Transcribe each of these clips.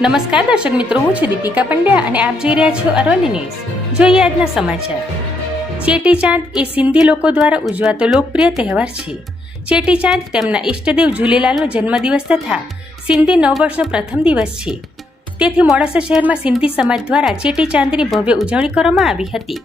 નમસ્કાર દર્શક મિત્રો, હું છું દીપિકા પંડ્યા અને આપ જોઈ રહ્યા છો અરવલ્લી ન્યૂઝ. જોઈએ આજના સમાચાર. ચેટીચાંદ એ સિંધી લોકો દ્વારા ઉજવાતો લોકપ્રિય તહેવાર છે. ચેટીચાંદ તેમના ઈષ્ટદેવ ઝૂલેલાલનો જન્મદિવસ તથા સિંધી નવ વર્ષનો પ્રથમ દિવસ છે. તેથી મોડાસા શહેરમાં સિંધી સમાજ દ્વારા ચેટીચાંદની ભવ્ય ઉજવણી કરવામાં આવી હતી.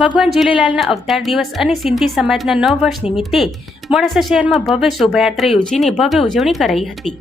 ભગવાન ઝૂલેલાલના અવતાર દિવસ અને સિંધી સમાજના નવ વર્ષ નિમિત્તે મોડાસા શહેરમાં ભવ્ય શોભાયાત્રા યોજીને ભવ્ય ઉજવણી કરાઈ હતી.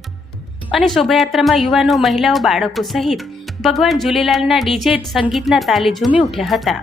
અને શોભાયાત્રામાં યુવાનો, મહિલાઓ, બાળકો સહિત ભગવાન ઝૂલેલાલના ડીજે સંગીતના તાલે ઝૂમી ઉઠ્યા હતા.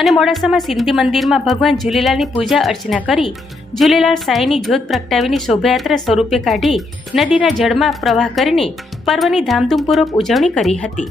અને મોડાસામાં સિંધી મંદિરમાં ભગવાન ઝૂલેલાલની પૂજા અર્ચના કરી ઝૂલેલાલ સાંઈની જ્યોત પ્રગટાવીને શોભાયાત્રા સ્વરૂપે કાઢી નદીના જળમાં પ્રવાહ કરીને પર્વની ધામધૂમપૂર્વક ઉજવણી કરી હતી.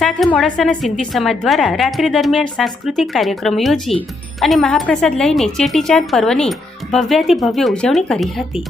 સાથે મોડાસાના સિંધી સમાજ દ્વારા રાત્રિ દરમિયાન સાંસ્કૃતિક કાર્યક્રમો યોજી અને મહાપ્રસાદ લઈને ચેટીચાંદ પર્વની ભવ્યાથી ભવ્ય ઉજવણી કરી હતી.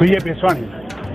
વિજય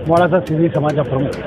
મોડાસા સિંધી સમાજના પ્રમુખ.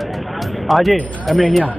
આજે અમે અહીંયા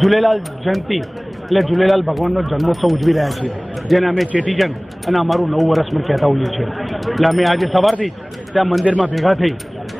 ઝૂલેલાલ જયંતિ એટલે ઝૂલેલાલ ભગવાનનો જન્મોત્સવ ઉજવી રહ્યા છીએ, જેને અમે ચેટીચંદ અને અમારું નવું વર્ષ પણ કહેતા હોઈએ છીએ. એટલે અમે આજે સવારથી જ ત્યાં મંદિરમાં ભેગા થઈ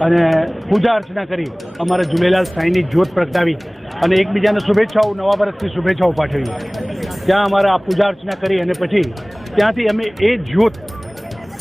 અને પૂજા અર્ચના કરી અમારા ઝૂલેલાલ સાંઈની જ્યોત પ્રગટાવી અને એકબીજાને શુભેચ્છાઓ, નવા વર્ષની શુભેચ્છાઓ પાઠવી ત્યાં અમારા પૂજા અર્ચના કરી અને પછી ત્યાંથી અમે એ જ્યોત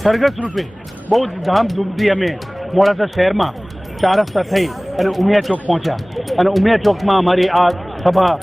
સરઘસ રૂપે બહુ જ ધામધૂમથી અમે મોડાસા શહેરમાં ચાર રસ્તા થઈ અને ઉમિયા ચોક પહોંચ્યા. અને ઉમિયા ચોકમાં અમારી આ સભા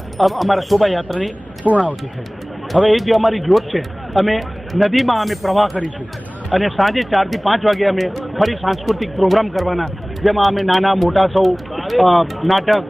અમારા શોભાયાત્રાની પૂર્ણાહુતિ થઈ. હવે એ જે અમારી જ્યોત છે, અમે નદીમાં અમે પ્રવાહ કરીશું. અને સાંજે ચારથી પાંચ વાગે અમે ફરી સાંસ્કૃતિક પ્રોગ્રામ કરવાના, જેમાં અમે નાના, મોટા સૌ નાટક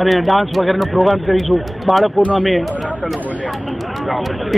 અને ડાન્સ વગેરેનો પ્રોગ્રામ કરીશું. બાળકોનો અમે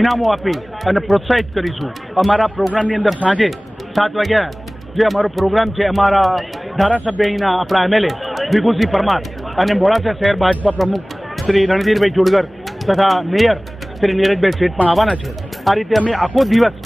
ઇનામો આપી અને પ્રોત્સાહિત કરીશું. અમારા પ્રોગ્રામની અંદર સાંજે સાત વાગ્યા જે અમારો પ્રોગ્રામ છે અમારા ધારાસભ્ય અહીંના આપણા એમએલએ ભીખુસિંહ પરમાર અને મોડાસા શહેર ભાજપા પ્રમુખ શ્રી રણધીરભાઈ ચુડગર તથા મેયર શ્રી નીરજભાઈ શેઠ પણ આવવાના છે આ રીતે અમે આખો દિવસ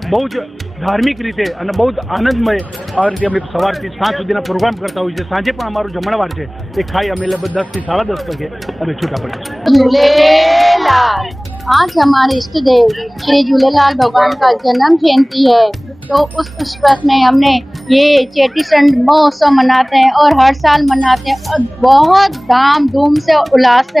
બહુ જ ધાર્મિક રીતે અને બહુ જ આનંદમય આ રીતે અમે સવારથી સાંજ સુધીના પ્રોગ્રામ કરતા હોઈએ છીએ સાંજે પણ અમારું જમણવાર છે એ ખાઈ અમે લગભગ દસથી સાડા દસ વાગે અમે છૂટા પડીએ છીએ झूलेलाल आज हमारे इष्ट देव श्री झूलेलाल भगवान का जन्म जयंती है तो उस पुष्पक में हमने ये चेटी चेटीचंड महोत्सव मनाते हैं और हर साल मनाते हैं और बहुत धाम धूम से उल्लास से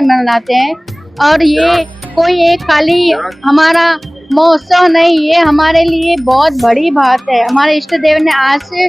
मनाते हैं। और ये कोई एक खाली हमारा महोत्सव नहीं ये हमारे लिए बहुत बड़ी बात है। हमारे इष्ट देव ने आज से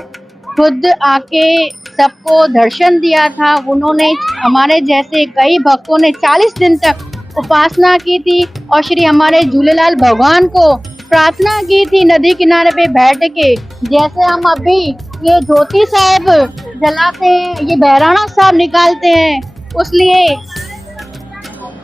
खुद आके सबको दर्शन दिया था। उन्होंने हमारे जैसे कई भक्तों ने 40 दिन तक उपासना की थी और श्री हमारे झूलेलाल भगवान को प्रार्थना की थी नदी किनारे पे बैठ के। जैसे हम अभी ये ज्योति साहब जलाते हैं, ये बहराना साहब निकालते हैं, उसलिए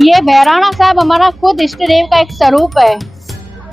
ये बहराना साहब हमारा खुद इष्ट देव का एक स्वरूप है।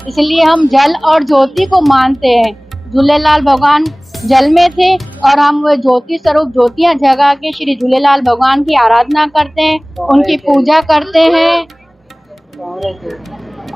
इसलिए हम जल और ज्योति को मानते हैं। झूलेलाल भगवान जल में थे और हम वो ज्योति स्वरूप ज्योतियाँ जगा के श्री झूलेलाल भगवान की आराधना करते हैं, उनकी पूजा करते हैं।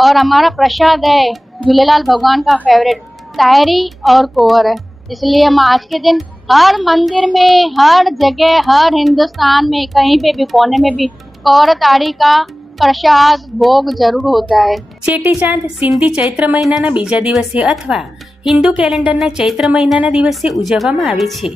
और हमारा प्रसाद है झूलेलाल भगवान का फेवरेट तायरी और कोहर है इसलिए हम आज के दिन हर मंदिर में हर जगह हर हिंदुस्तान में कहीं पे भी कोने में भी कौर ताड़ी का प्रसाद भोग जरूर होता है ચેટીચાંદ સિંધી ચૈત્ર મહિનાના બીજા દિવસે અથવા હિન્દુ કેલેન્ડરના ચૈત્ર મહિનાના દિવસે ઉજવવામાં આવે છે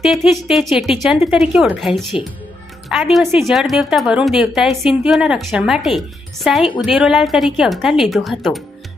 તેથી જ તે ચેટીચંદ તરીકે ઓળખાય છે આ દિવસે જળ દેવતા વરુણ દેવતાએ સિંધીઓના રક્ષણ માટે સાઈ ઉદેરોલાલ તરીકે અવતાર લીધો હતો.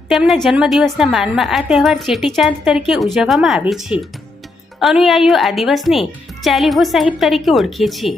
તેમના જન્મદિવસના માનમાં આ તહેવાર ચેટીચાંદ તરીકે ઉજવવામાં આવે છે. અનુયાયીઓ આ દિવસને ચાલીહો સાહિબ તરીકે ઓળખે છે.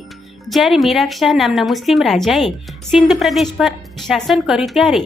જ્યારે મીરાક શાહ નામના મુસ્લિમ રાજાએ સિંધ પ્રદેશ પર શાસન કર્યું ત્યારે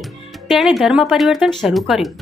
તેણે ધર્મ પરિવર્તન શરૂ કર્યું.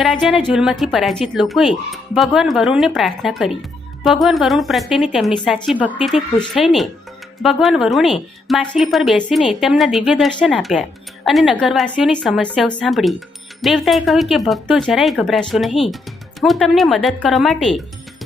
રાજાના જુલ્મથી પરાજિત લોકોએ ભગવાન વરુણને પ્રાર્થના કરી. ભગવાન વરુણ પ્રત્યેની તેમની સાચી ભક્તિથી ખુશ થઈને ભગવાન વરુણે માછલી પર બેસીને તેમના દિવ્ય દર્શન આપ્યા અને નગરવાસીઓની સમસ્યાઓ સાંભળી. દેવતાએ કહ્યું કે, ભક્તો જરાય ગભરાશો નહીં. હું તમને મદદ કરવા માટે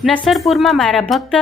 નસરપુરમાં મારા ભક્ત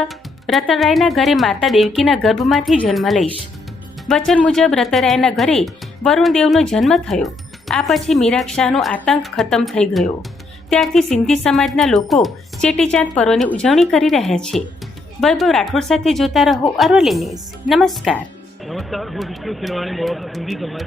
રતનરાયના ઘરે માતા દેવકીના ગર્ભમાંથી જન્મ લઈશ. વચન મુજબ રતનરાયના ઘરે વરુણદેવનો જન્મ થયો. આ પછી મીરાક્ષાનો આતંક ખતમ થઈ ગયો. ત્યારથી સિંધી સમાજના લોકો ચેટીચાંદ પર્વની ઉજવણી કરી રહ્યા છે. વૈભવ રાઠોડ સાથે જોતા રહો અરવલ્લી ન્યૂઝ. નમસ્કાર. નમસ્કાર, હું વિષ્ણુ ખિલવાણી મોડાસા સિંધી સમાજ.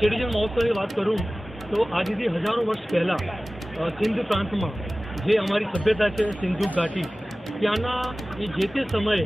ચેડિજન મહોત્સવની વાત કરું, તો આજથી હજારો વર્ષ પહેલાં સિંધુ પ્રાંતમાં જે અમારી સભ્યતા છે, સિંધુ ઘાટી, ત્યાંના એ જે તે સમયે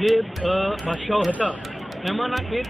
જે બાદશાહો હતા, એમાંના એક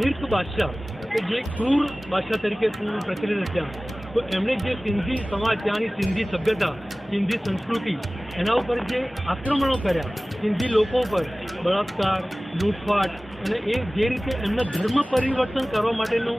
મિર્ક બાદશાહ, કે જે ક્રૂર બાદશાહ તરીકે પ્રચલિત હતા. તો એમણે જે સિંધી સમાજ, ત્યાંની સિંધી સભ્યતા, સિંધી સંસ્કૃતિ, એના ઉપર જે આક્રમણો કર્યા, સિંધી લોકો પર બળાત્કાર, લૂંટફાટ અને એ જે રીતે એમના ધર્મ પરિવર્તન કરવા માટેનું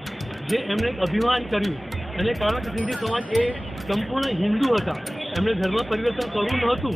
જે એમણે અભિમાન કર્યું, અને કારણ કે સિંધી સમાજ એ સંપૂર્ણ હિન્દુ હતા, એમણે ધર્મ પરિવર્તન કરવું નહોતું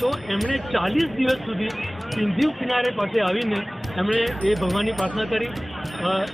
તો એમણે ચાલીસ દિવસ સુધી સિંધી કિનારે પાસે આવીને એમણે એ ભગવાનની પ્રાર્થના કરી.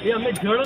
એ અમે જળ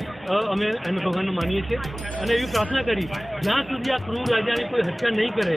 અમે એને ભગવાનને માનીએ છીએ. અને એવી પ્રાર્થના કરી, જ્યાં સુધી આ ક્રૂર રાજાની કોઈ હત્યા નહીં કરે,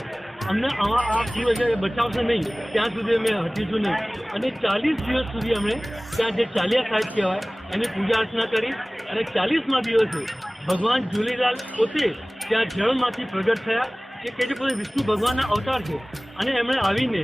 અમને આવા આ ક્રૂર રાજા બચાવશે નહીં, ત્યાં સુધી અમે હટીશું નહીં. અને ચાલીસ દિવસ સુધી અમે ત્યાં જે ચાલિયા સાહેબ કહેવાય, એની પૂજા અર્ચના કરી. અને ચાલીસમાં દિવસે ભગવાન ઝૂલેલાલ પોતે ત્યાં જળમાંથી પ્રગટ થયા. કે જે પોતે વિષ્ણુ ભગવાનના અવતાર છે. અને એમણે આવીને,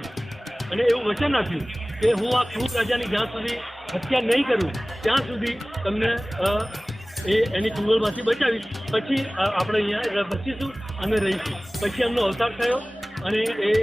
અને એવું વચન આપ્યું કે, હું આ ક્રૂર રાજાની જ્યાં સુધી હત્યા નહીં કરું, ત્યાં સુધી તમને એ એની ચુંગલમાંથી બચાવીશ. પછી આપણે અહીંયા બચીશું અને રહીશું. પછી એમનો અવતાર થયો અને એ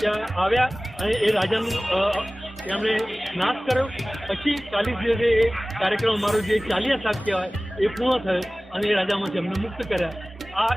ત્યાં આવ્યા અને એ રાજાનું એમણે નાશ કર્યો. પછી ચાલીસ દિવસે એ કાર્યક્રમ અમારો જે ચાલિયા સાહેબ કહેવાય, એ પૂર્ણ થયો અને એ રાજામાંથી અમને મુક્ત કર્યા. આ,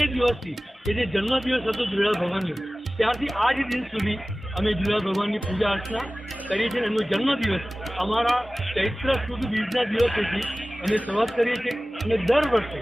એ દિવસથી, એ જે જન્મદિવસ હતો ઝુલેલાલ ભગવાનનો, ત્યારથી આજ દિન સુધી અમે જુદા ભગવાનની પૂજા અર્ચના કરીએ છીએ એમનો જન્મદિવસ અમારા ચૈત્ર સુદ બીજના દિવસેથી અમે શરૂઆત કરીએ છીએ અને દર વર્ષે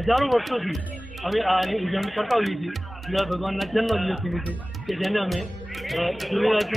હજારો વર્ષોથી અમે આની ઉજવણી કરતા હોઈએ છીએ જુદા ભગવાનના જન્મદિવસ નિમિત્તે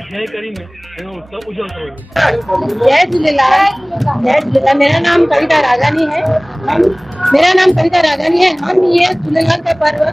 जय करी जय झूलेलाल जय झूलेलाल। मेरा नाम कविता राजानी है। हम मेरा नाम कविता राजानी है। हम ये झूलेलाल का पर्व,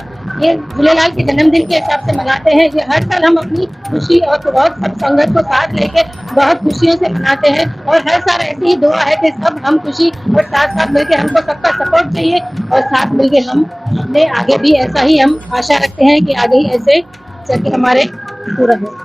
ये झूलेलाल के जन्मदिन के हिसाब से मनाते हैं। ये हर साल हम अपनी खुशी और बहुत सब संगत को साथ लेके बहुत खुशियों से मनाते हैं। और हर साल ऐसी ही दुआ है कि सब हम खुशी और साथ साथ मिलके हमको सबका सपोर्ट चाहिए। और साथ मिलके हम ने आगे भी ऐसा ही हम आशा रखते हैं कि आगे ही ऐसे चल के हमारे पूरा हो